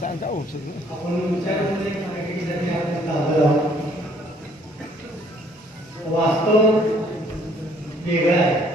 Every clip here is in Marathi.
सांगा आपण आपण वास्तव वेगळा आहे.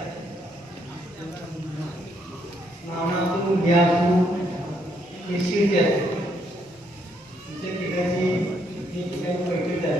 नानातून घ्यातून हे शिर्ज आहे तुमच्या ठिकाणी हे ठिकाणी बैठक आहे.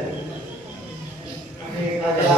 आणि एखाद्या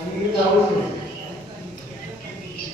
आणि जाऊच नाही.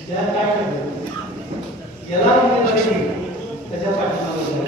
त्या काय याला उमेदवारी त्याच्या पाठीमागे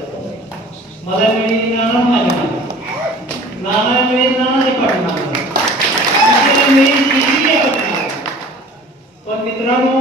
मला मिळेल नाना माझ्या नाना मिळेल पाठीमागे. मिळेल पण मित्रांनो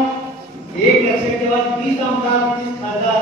एक लक्षात ठेवा तीस आमदार तीस खासदार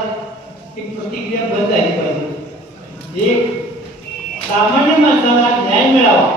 प्रतिक्रिया बंद झाली पाहिजे. एक सामान्य माणसाला न्याय मिळावा.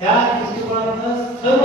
त्या दृष्टिकोनातून सर्व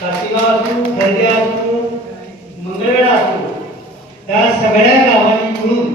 कार्तिका असू खर्गे असू मंगळवेढा असू त्या सगळ्या गावांनी मिळून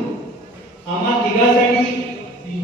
आम्हा तिघासाठी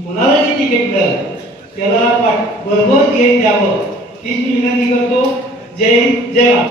कोणाला जे तिकीट मिळालं त्याला बरोबर घेऊन द्यावं. तीच मी विनंती करतो. जय जय